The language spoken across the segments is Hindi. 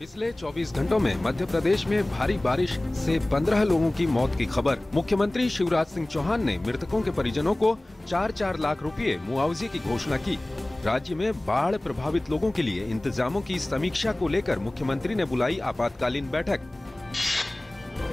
पिछले 24 घंटों में मध्य प्रदेश में भारी बारिश से 15 लोगों की मौत की खबर। मुख्यमंत्री शिवराज सिंह चौहान ने मृतकों के परिजनों को चार चार लाख रुपए मुआवजे की घोषणा की। राज्य में बाढ़ प्रभावित लोगों के लिए इंतजामों की समीक्षा को लेकर मुख्यमंत्री ने बुलाई आपातकालीन बैठक।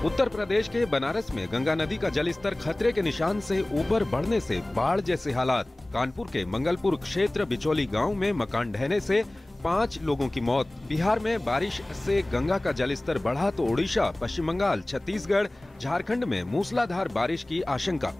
उत्तर प्रदेश के बनारस में गंगा नदी का जलस्तर खतरे के निशान से ऊपर बढ़ने से बाढ़ जैसे हालात। कानपुर के मंगलपुर क्षेत्र बिचौली गाँव में मकान ढहने से पाँच लोगों की मौत। बिहार में बारिश से गंगा का जलस्तर बढ़ा तो ओडिशा, पश्चिम बंगाल, छत्तीसगढ़, झारखंड में मूसलाधार बारिश की आशंका।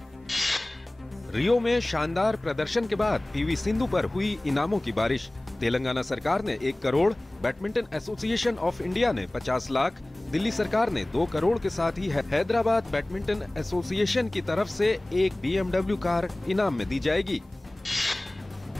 रियो में शानदार प्रदर्शन के बाद पीवी सिंधु पर हुई इनामों की बारिश। तेलंगाना सरकार ने एक crore, badminton association of India ने 50 लाख, दिल्ली सरकार ने दो करोड़ के साथ ही हैदराबाद बैडमिंटन एसोसिएशन की तरफ़ से एक बीएमडब्ल्यू कार इनाम में दी जाएगी।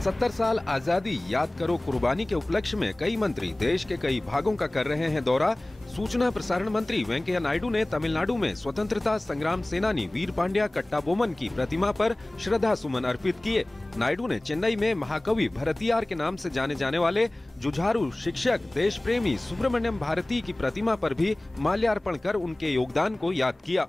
सत्तर साल आज़ादी याद करो, कुर्बानी के उपलक्ष्य में कई मंत्री देश के कई भागों का कर रहे हैं दौरा। सूचना प्रसारण मंत्री वेंकैया नायडू ने तमिलनाडु में स्वतंत्रता संग्राम सेनानी वीर पांड्या कट्टाबोमन की प्रतिमा पर श्रद्धा सुमन अर्पित किए। नायडू ने चेन्नई में महाकवि भरतियार के नाम से जाने जाने वाले जुझारू शिक्षक देश प्रेमी सुब्रमण्यम भारती की प्रतिमा पर भी माल्यार्पण कर उनके योगदान को याद किया।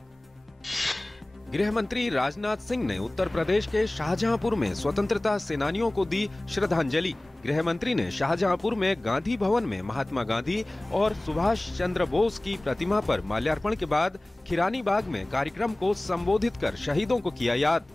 गृह मंत्री राजनाथ सिंह ने उत्तर प्रदेश के शाहजहांपुर में स्वतंत्रता सेनानियों को दी श्रद्धांजलि। गृह मंत्री ने शाहजहांपुर में गांधी भवन में महात्मा गांधी और सुभाष चंद्र बोस की प्रतिमा पर माल्यार्पण के बाद खिरानी बाग में कार्यक्रम को संबोधित कर शहीदों को किया याद।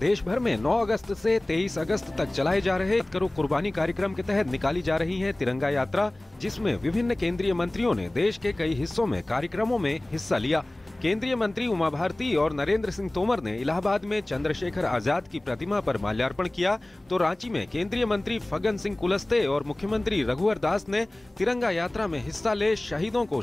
देश भर में 9 अगस्त से 23 अगस्त तक चलाए जा रहे करो कुर्बानी कार्यक्रम के तहत निकाली जा रही है तिरंगा यात्रा, जिसमें विभिन्न केंद्रीय मंत्रियों ने देश के कई हिस्सों में कार्यक्रमों में हिस्सा लिया। केंद्रीय मंत्री उमा भारती और नरेंद्र सिंह तोमर ने इलाहाबाद में चंद्रशेखर आज़ाद की प्रतिमा पर माल्यार्पण किया। तो रांची में केंद्रीय मंत्री फगन सिंह कुलस्ते और मुख्यमंत्री रघुवर दास ने तिरंगा यात्रा में हिस्सा ले शहीदों को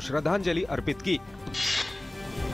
श्रद्धांजलि अर्पित की।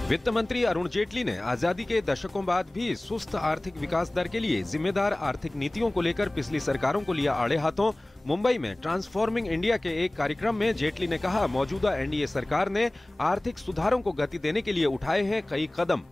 वित्त मंत्री अरुण जेटली ने आज़ादी के दशकों बाद भी सुस्त आर्थिक विकास दर के लिए जिम्मेदार आर्थिक नीतियों को लेकर पिछली सरकारों को लिया आड़े हाथों। मुंबई में ट्रांसफॉर्मिंग इंडिया के एक कार्यक्रम में जेटली ने कहा, मौजूदा एनडीए सरकार ने आर्थिक सुधारों को गति देने के लिए उठाए हैं कई कदम।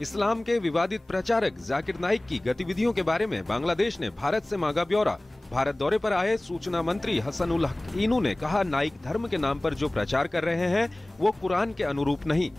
इस्लाम के विवादित प्रचारक जाकिर नाइक की गतिविधियों के बारे में बांग्लादेश ने भारत से मांगा ब्यौरा। भारत दौरे पर आए सूचना मंत्री हसन उल हक इनू ने कहा, नाइक धर्म के नाम पर जो प्रचार कर रहे हैं, वो कुरान के अनुरूप नहीं।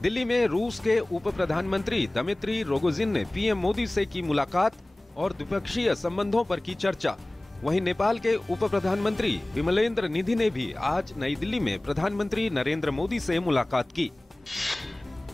दिल्ली में रूस के उप प्रधानमंत्री दमित्री रोगोजिन ने पीएम मोदी से की मुलाकात और द्विपक्षीय संबंधों पर की चर्चा। वहीं नेपाल के उप प्रधानमंत्री विमलेंद्र निधि ने भी आज नई दिल्ली में प्रधानमंत्री नरेंद्र मोदी से मुलाकात की।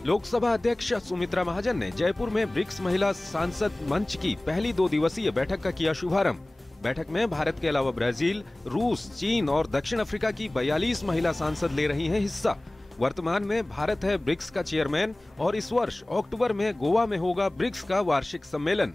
लोकसभा अध्यक्ष सुमित्रा महाजन ने जयपुर में ब्रिक्स महिला सांसद मंच की पहली दो दिवसीय बैठक का किया शुभारंभ। बैठक में भारत के अलावा ब्राज़ील, रूस, चीन और दक्षिण अफ्रीका की 42 महिला सांसद ले रही हैं हिस्सा। वर्तमान में भारत है ब्रिक्स का चेयरमैन और इस वर्ष अक्टूबर में गोवा में होगा ब्रिक्स का वार्षिक सम्मेलन।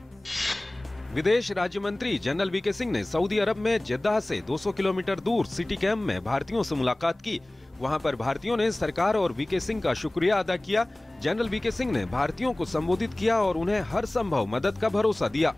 विदेश राज्य मंत्री जनरल वीके सिंह ने सऊदी अरब में जद्दाह से 200 किलोमीटर दूर सिटी कैंप में भारतीयों से मुलाकात की। वहाँ पर भारतीयों ने सरकार और वीके सिंह का शुक्रिया अदा किया। जनरल वीके सिंह ने भारतीयों को संबोधित किया और उन्हें हर संभव मदद का भरोसा दिया।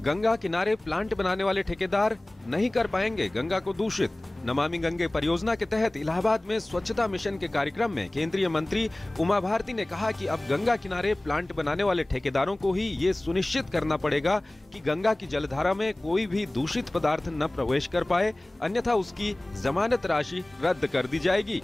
गंगा किनारे प्लांट बनाने वाले ठेकेदार नहीं कर पाएँगे गंगा को दूषित। नमामि गंगे परियोजना के तहत इलाहाबाद में स्वच्छता मिशन के कार्यक्रम में केंद्रीय मंत्री उमा भारती ने कहा कि अब गंगा किनारे प्लांट बनाने वाले ठेकेदारों को ही ये सुनिश्चित करना पड़ेगा कि गंगा की जलधारा में कोई भी दूषित पदार्थ न प्रवेश कर पाए, अन्यथा उसकी जमानत राशि रद्द कर दी जाएगी।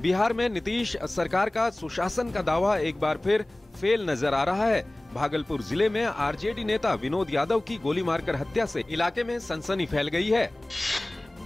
बिहार में नीतीश सरकार का सुशासन का दावा एक बार फिर फेल नज़र आ रहा है। भागलपुर ज़िले में आरजेडी नेता विनोद यादव की गोली मारकर हत्या से इलाके में सनसनी फैल गई है।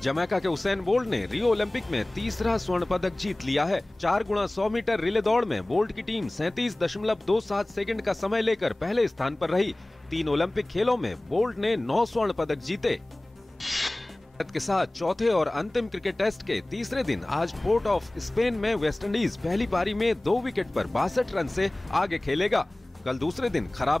जमैका के उसेन बोल्ट ने रियो ओलंपिक में तीसरा स्वर्ण पदक जीत लिया है। चार गुणा सौ मीटर रिले दौड़ में बोल्ट की टीम सैतीस दशमलव दो सात सेकेंड का समय लेकर पहले स्थान पर रही। तीन ओलंपिक खेलों में बोल्ट ने नौ स्वर्ण पदक जीते। भारत के साथ चौथे और अंतिम क्रिकेट टेस्ट के तीसरे दिन आज पोर्ट ऑफ़ स्पेन में वेस्टइंडीज पहली पारी में दो विकेट पर बासठ रन से आगे खेलेगा। कल दूसरे दिन खराब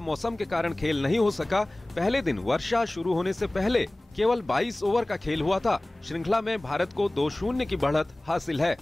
मौसम के कारण खेल नहीं हो सका। पहले दिन वर्षा शुरू होने से पहले केवल 22 ओवर का खेल हुआ था। श्रृंखला में भारत को दो शून्य की बढ़त हासिल है।